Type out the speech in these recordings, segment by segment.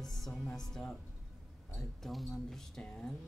is so messed up. I don't understand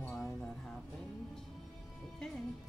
why that happened. Okay.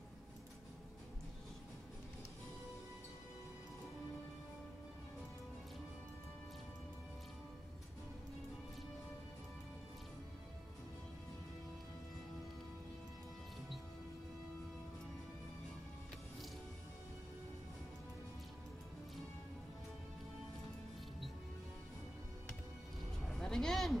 That again.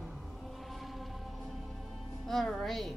All right.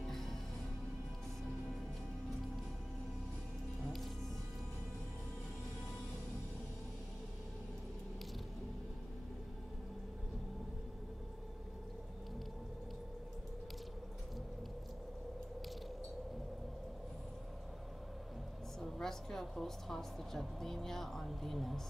So rescue a host hostage at Linea on Venus.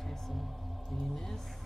Okay, so Venus.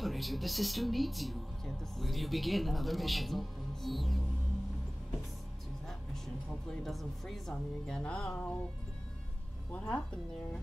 Operator, the system needs you. Okay, Will you begin another mission? Let's do that mission. Hopefully it doesn't freeze on me again. Oh, what happened there?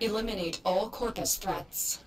Eliminate all Corpus threats.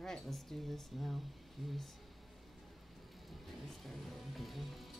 All right, let's do this now. Please. Okay, start over here.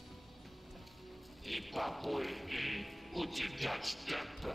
И попойки у тебя степа.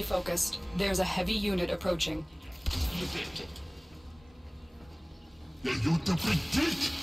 Stay focused. There's a heavy unit approaching. You. You predict!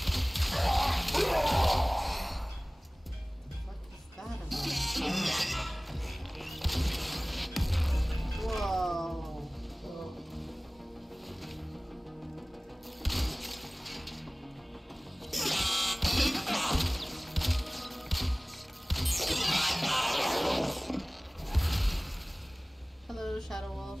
Shadow Wolf.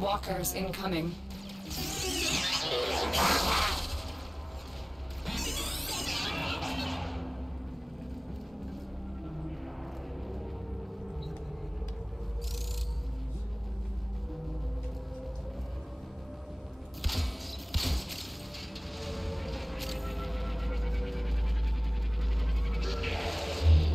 Walkers incoming.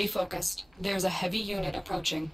Stay focused. There's a heavy unit approaching.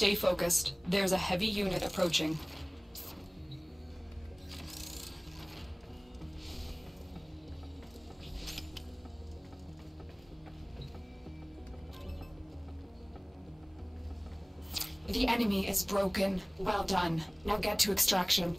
Stay focused. There's a heavy unit approaching. The enemy is broken. Well done. Now get to extraction.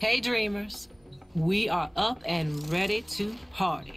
Hey, dreamers. We are up and ready to party.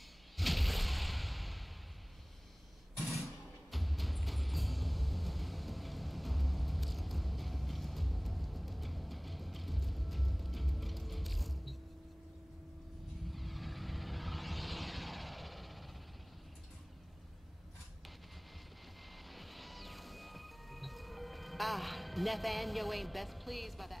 Nathaniel ain't best pleased by the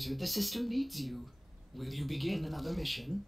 Operator, the system needs you. Will you begin another mission?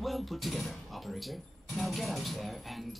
Well put together, Operator. Now get out there and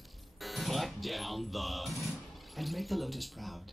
Cut down the. and make the Lotus proud.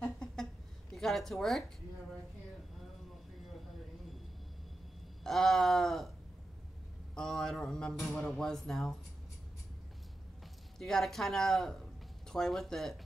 You got it to work? Yeah, but I can't. I don't know. Figure out how to aim. Uh. Oh, I don't remember what it was now. You gotta kind of toy with it.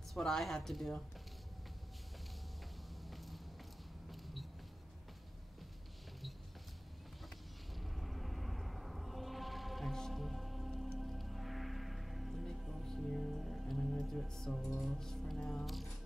That's what I had to do. Actually, let me go here, and I'm gonna do it solos for now.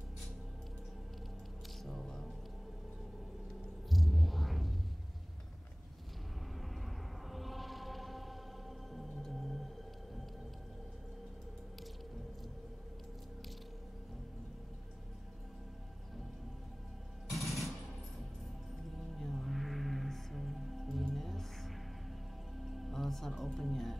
Not open yet.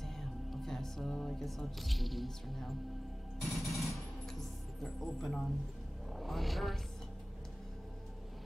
Damn. Okay, so I guess I'll just do these for now. Because they're open on on Earth.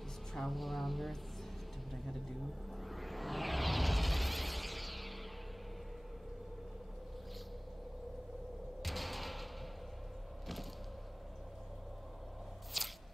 Just travel around Earth. Do what I gotta do.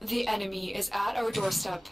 The enemy is at our doorstep.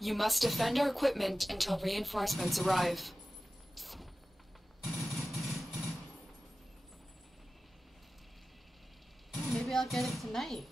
You must defend our equipment until reinforcements arrive. Tonight.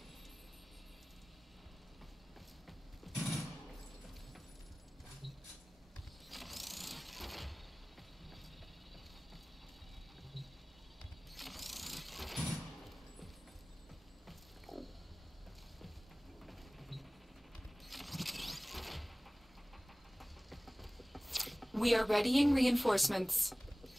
We are readying reinforcements.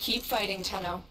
Keep fighting, Tenno.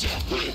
Yeah.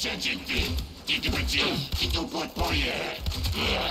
dzieci, dzieci, dzieci, dzieci, dzieci, dzieci, dzieci, dzieci, dzieci,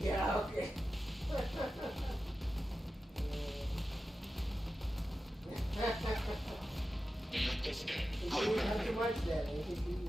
Yeah, okay. you don't have to watch that. Make it easy.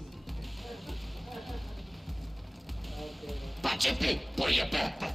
okay. Budget, put your back.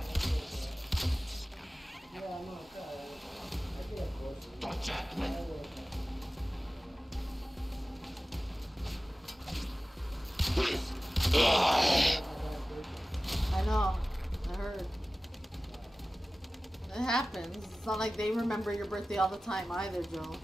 remember your birthday all the time either, Joe.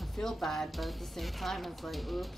I feel bad, but at the same time, it's like, oops.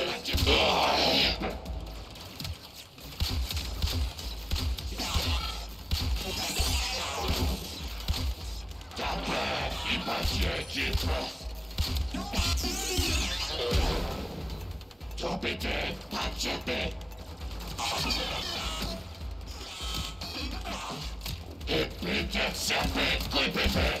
И придется быть глупыми.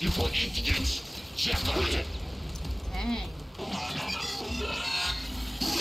И будете чекнуть.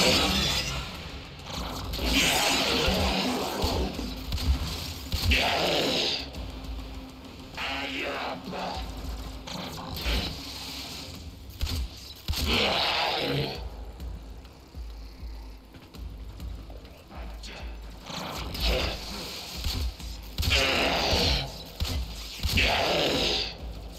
Dang.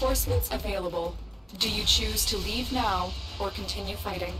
Reinforcements available. Do you choose to leave now or continue fighting?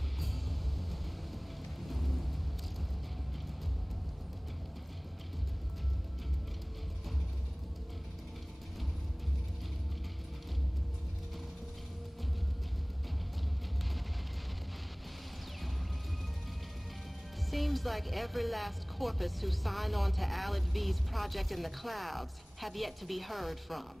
Like every last corpus who signed on to Alad V's project in the clouds have yet to be heard from.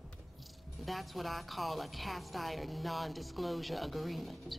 That's what I call a cast iron non-disclosure agreement.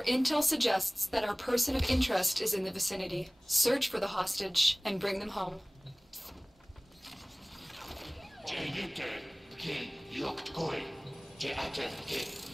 Our intel suggests that our person of interest is in the vicinity. Search for the hostage and bring them home.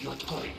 Yotkoi.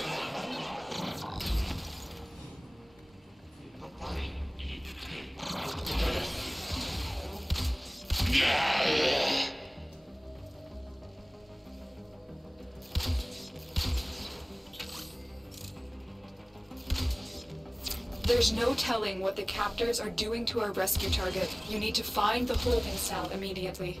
Telling what the captors are doing to our rescue target. You need to find the holding cell immediately.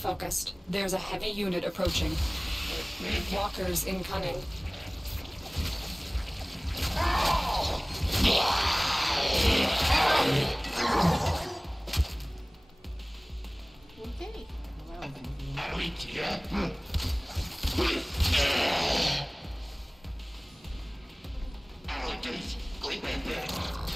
Focused. There's a heavy unit approaching. Walkers incoming. Okay. Well,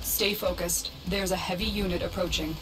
Stay focused. There's a heavy unit approaching.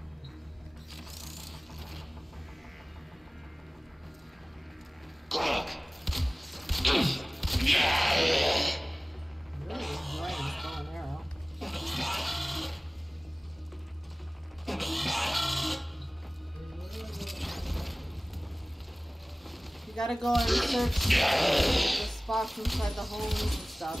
Gotta go and search the spots inside the homes and stuff.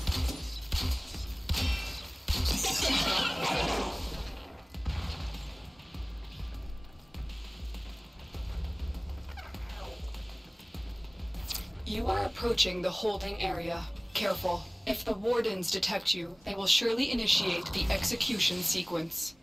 You are approaching the holding area. Careful. If the wardens detect you, they will surely initiate the execution sequence.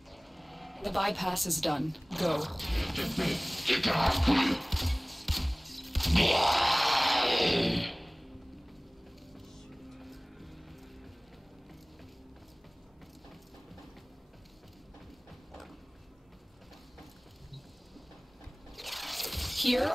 The bypass is done. Go.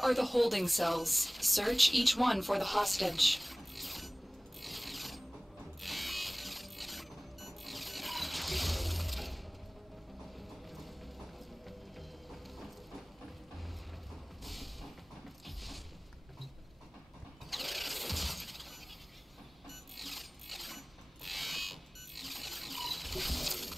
Are the holding cells. Search each one for the hostage.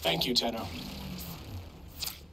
Thank you, Tenno.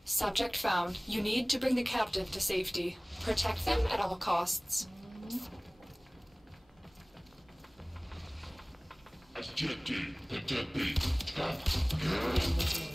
Subject found. You need to bring the captive to safety. Protect them at all costs.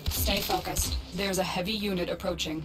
Stay focused. There's a heavy unit approaching.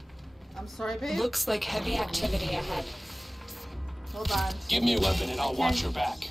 I'm sorry, babe. Looks like heavy activity ahead. Hold on. Give me a weapon and I'll watch your back.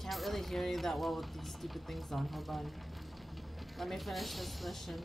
Can't really hear you that well with these stupid things on. Hold on. Let me finish this mission.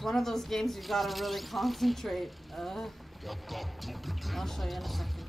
It's one of those games you gotta really concentrate. Uh, I'll show you in a second.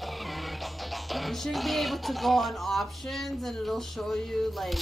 fun. You should be able to go on options and it'll show you like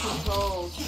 controls.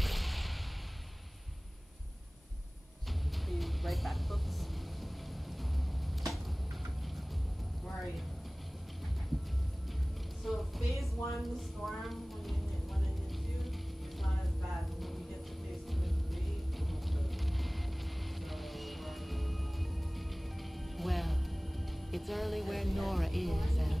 It's early where Nora is, and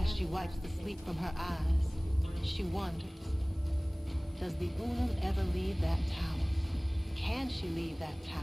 as she wipes the sleep from her eyes, she wonders, does the Unum ever leave that tower? Can she leave that tower?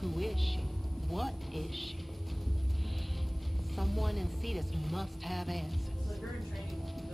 Who is she? What is she? Someone in Cetus must have answers.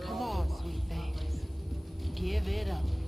Come on, sweet things. Give it up.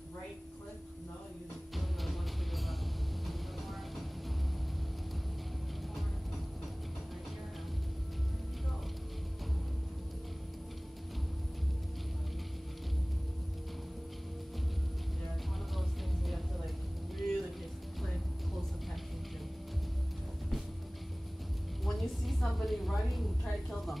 Somebody running, try to kill them.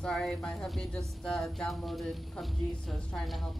Sorry, my hubby just uh, downloaded PUBG, so I was trying to help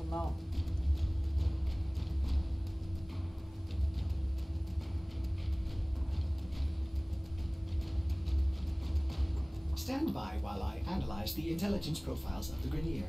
Stand by while I analyze the intelligence profiles of the Grineer.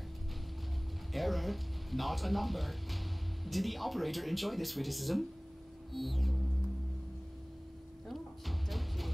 Error, not a number. Did the operator enjoy this witticism? Oh, don't you?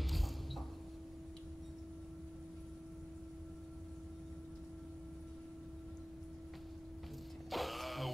Uh,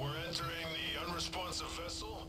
we're entering the unresponsive vessel.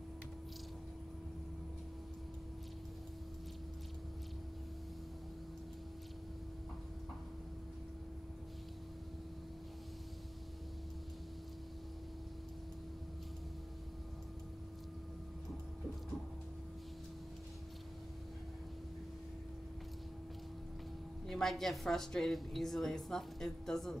you might get frustrated easily. It's not. It doesn't.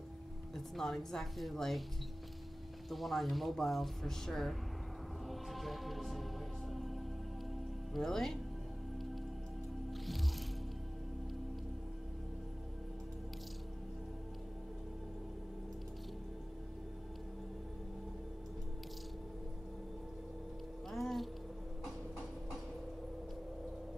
It's not exactly like the one on your mobile for sure. It's exactly the same way, so. Really?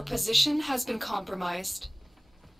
Our position has been compromised.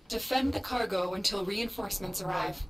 Defend the cargo until reinforcements arrive.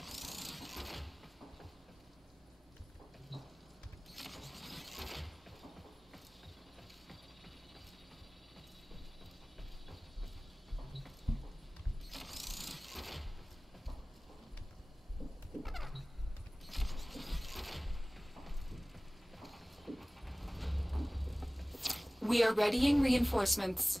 We are readying reinforcements.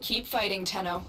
Keep fighting, Tenno.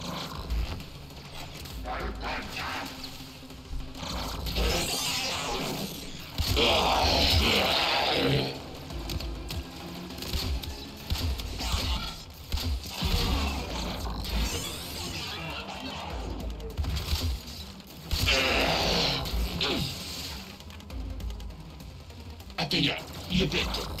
Just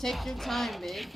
take your time, babe.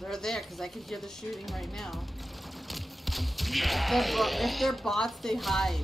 They're there because I can hear the shooting right now. If they're, if they're bots, they hide.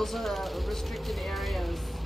Those are restricted areas.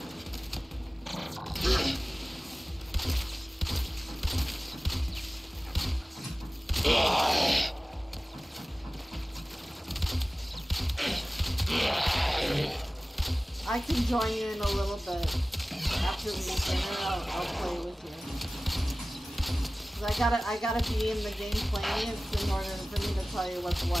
gotta be in the game playing it in order for me to tell you what's what.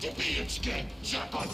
Debian skin, jump on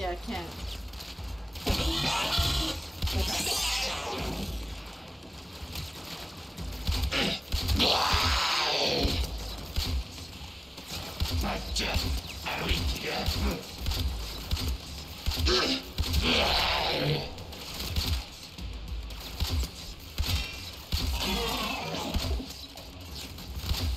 Yeah, I can't.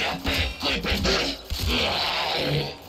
Stop it, flip it,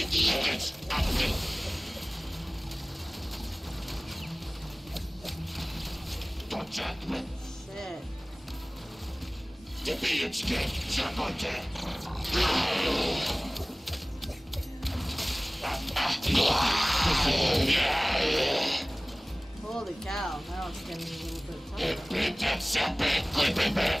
now it's a little bit tougher. It gets a bit creepy.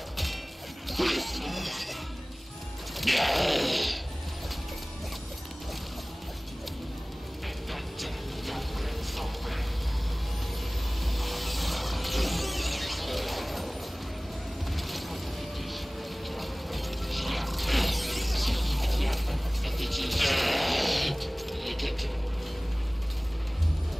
Yeah.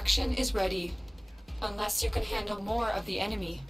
Action is ready. Unless you can handle more of the enemy.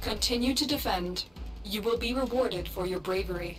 Continue to defend. You will be rewarded for your bravery.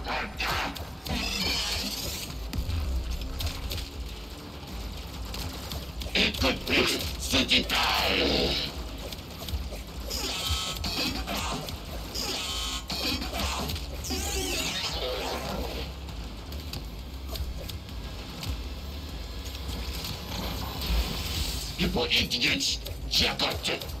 People idiots, Jakarta. Pacha,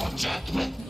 Gentlemen. Holy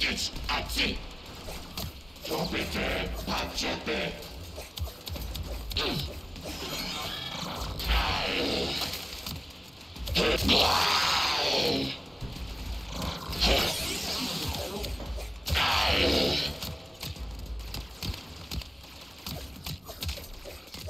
It's Atsi! Jupiter, Pachepe!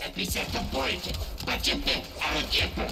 Епицентър боите! Пачете! Аракепа!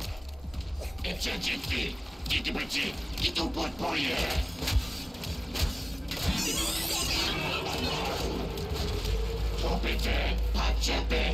Епсен джинфи! Китубачи! Китубот боя! Everything, but you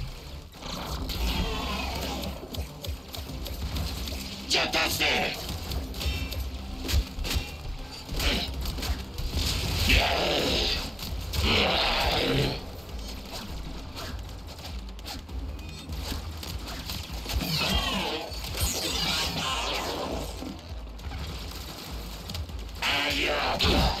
Yeah.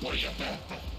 What are you, bad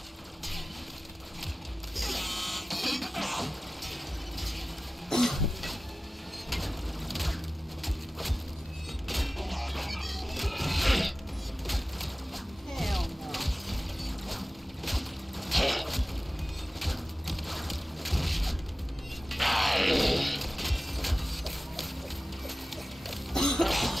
Okay.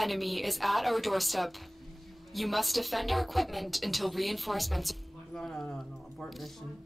enemy is at our doorstep. You must defend our equipment until reinforcements. No, no, no, no. Abort mission.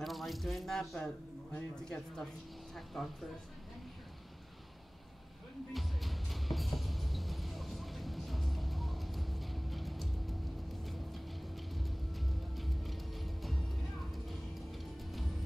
I don't like doing that, but I need to get stuff tacked on first.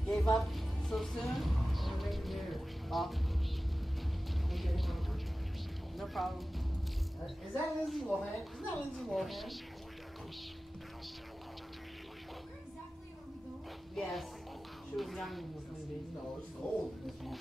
Gave up so soon? Oh. No problem. Is that Lindsay Lohan? Isn't that Lindsay Lohan? Yes. She was young in this movie. No, she's old in this movie.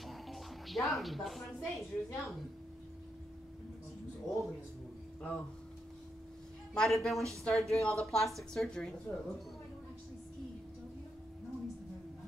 Young, that's what I'm saying. She was young. She was old in this movie. Oh. Might have been when she started doing all the plastic surgery. That's what it looked like.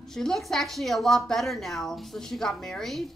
She looks actually a lot better now since she got married.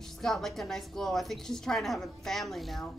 She's got like a nice glow. I think she's trying to have a family now.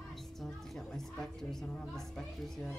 I still have to get my specters. I don't have the specters yet.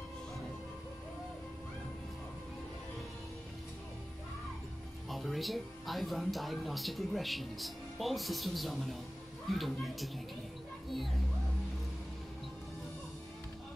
Operator, I've run diagnostic regressions. All systems nominal. You don't need to thank me.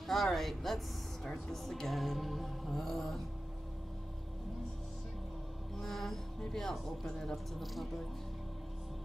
Alright, let's start this again. Uh, uh, maybe I'll open it up to the public.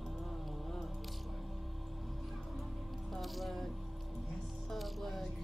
Uh, public. Public.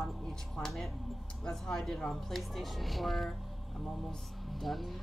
On each planet. That's how I did it on PlayStation 4. I'm almost done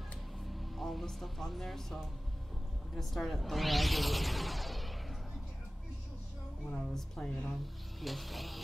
all the stuff on there, so I'm gonna start at the way I did it when I was playing it on PS4.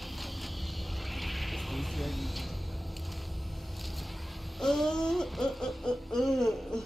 Uh, uh, uh, uh, uh.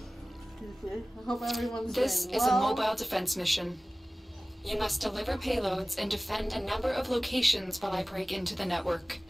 Excuse me. I hope everyone's This is a mobile defense mission. You must deliver payloads and defend a number of locations while I break into the network.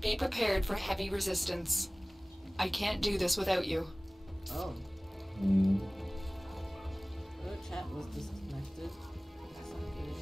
Be prepared for heavy resistance. I can't do this without you. Oh. The chat was disconnected. That's not good.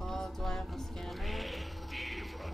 Oh, do I have a scanner?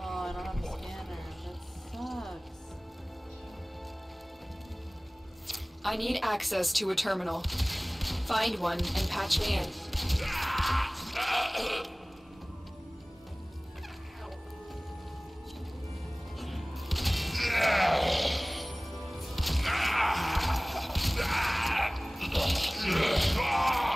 Oh, I don't have a scanner. That sucks. I need access to a terminal. Find one and patch me in.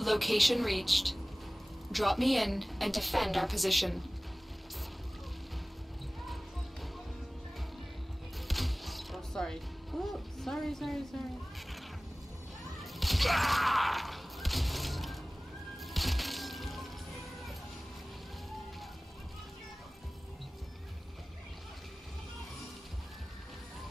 Location reached. Drop me in and defend our position.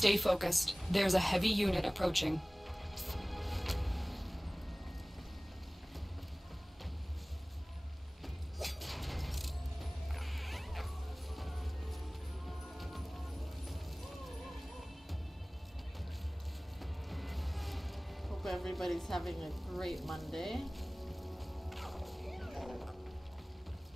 Stay focused. There's a heavy unit approaching. Hope everybody's having a great Monday.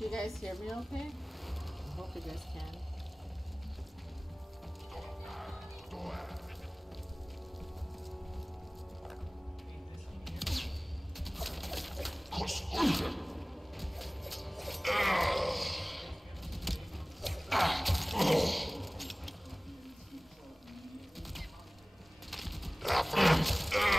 You guys hear me okay? I hope you guys can.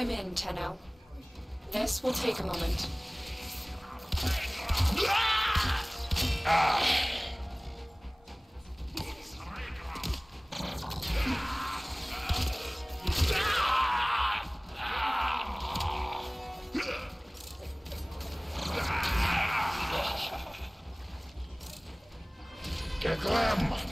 I'm in, Tenno. This will take a moment. Get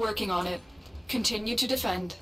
working on it. Continue to defend.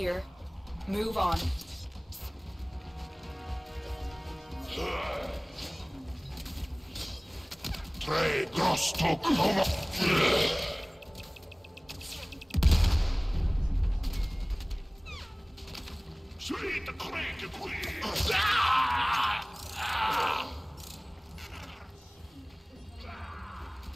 Are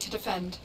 to defend.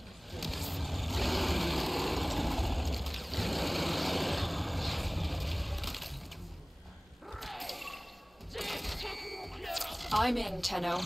I'm in, Tenno.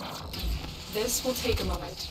This will take a moment.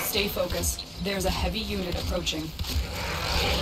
Stay focused. There's a heavy unit approaching.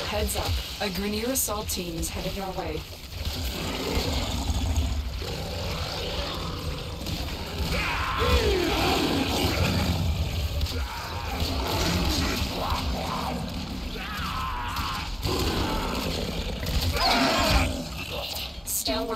Heads up. A Grineer assault team is headed your way.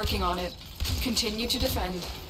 Working on it. Continue to defend.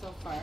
So far?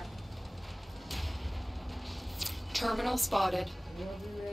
Terminal spotted.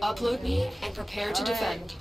Upload me and prepare to All right. defend.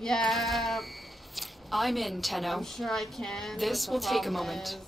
Yeah, I'm in, I'm Tenno. sure I can. This will take a moment.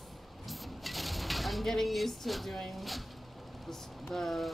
I'm getting used to doing the, the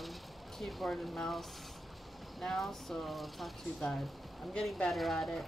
keyboard and mouse now, so it's not too bad. I'm getting better at it.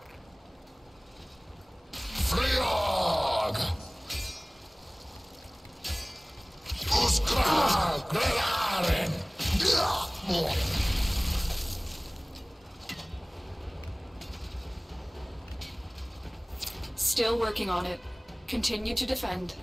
Working on it. Continue to defend.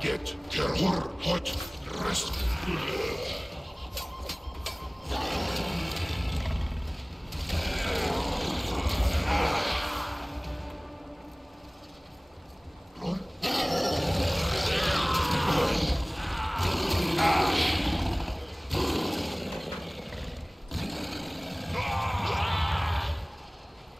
Get Gerhur hot rest.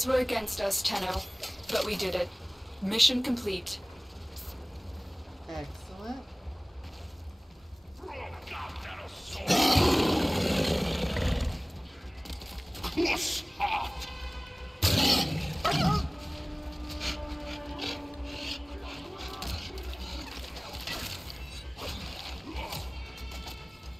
Odds were against us, Tenno, but we did it. Mission complete.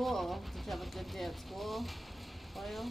School? Did you have a good day at school, Boyle?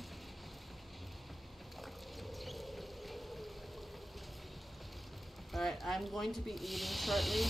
Alright, I'm going to be eating shortly.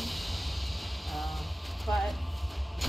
Uh, but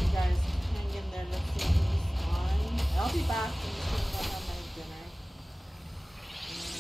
you guys hang in there, let's see who's on. I'll be back when soon I have my dinner.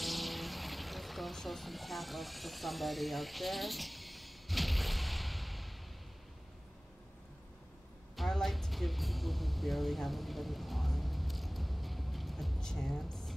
And let's go show some cat to somebody out there. I like to give people who barely have anybody on a chance.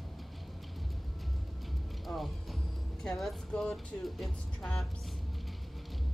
Oh, okay. Let's go to It's Traps.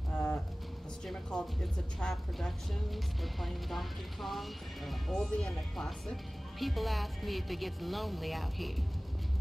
Uh, a streamer called It's a Trap Productions. They're playing Donkey Kong, uh, oldie and a classic. People ask me if it gets lonely out here.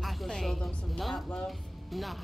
I Let's go say, show them some love. Nah,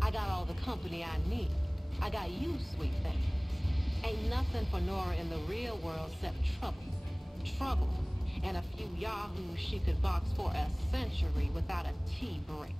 I got all the company I need. I got you, sweet thing. Ain't nothing for Nora in the real world except trouble. Trouble. And a few yahoos she could box for a century without a tea break.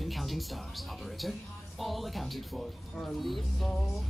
Been counting stars, operator. All accounted for. or lethal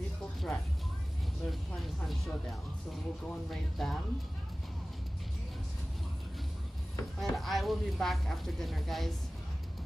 lethal threat. They're playing Hunt Showdown, so we'll go and raid them. And I will be back after dinner, guys.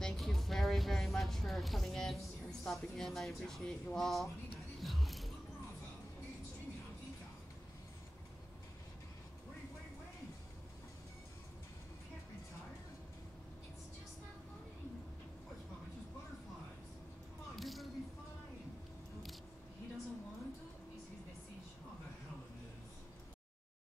Thank you very, very much for coming in and stopping in. I appreciate you all.